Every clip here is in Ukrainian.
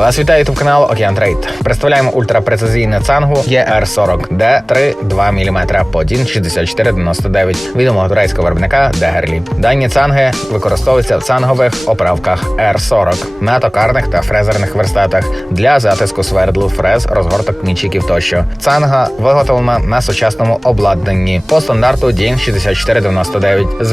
Вас вітає ютуб канал Океан Трейд. Представляємо ультрапрецизійне цангу ER40 D 3,2 мм по DIN 6499 відомого турецького виробника Дегерлі. Дані цанги використовуються в цангових оправках R40 на токарних та фрезерних верстатах для затиску свердл, фрез, розгорток кінчиків тощо. Цанга виготовлена на сучасному обладнанні по стандарту DIN 6499 з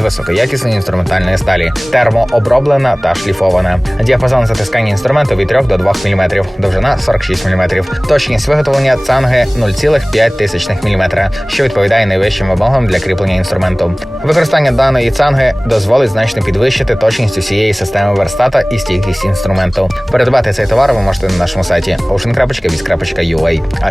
високоякісної інструментальної сталі, термооброблена та шліфована. Діапазон затискання інструменту від 3 до 2 мм, довжина 46 мм. Точність виготовлення цанги 0,5 мм, що відповідає найвищим вимогам для кріплення інструменту. Використання даної цанги дозволить значно підвищити точність усієї системи верстата і стійкість інструменту. Придбати цей товар ви можете на нашому сайті ocean.biz.ua. А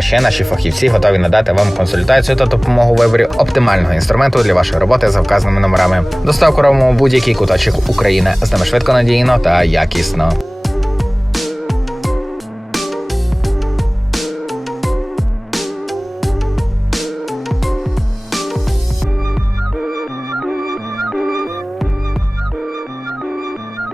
ще наші фахівці готові надати вам консультацію та допомогу у виборі оптимального інструменту для вашої роботи за вказаними номерами. Доставку робимо будь-який куточок України. З нами швидко надійно та якісно.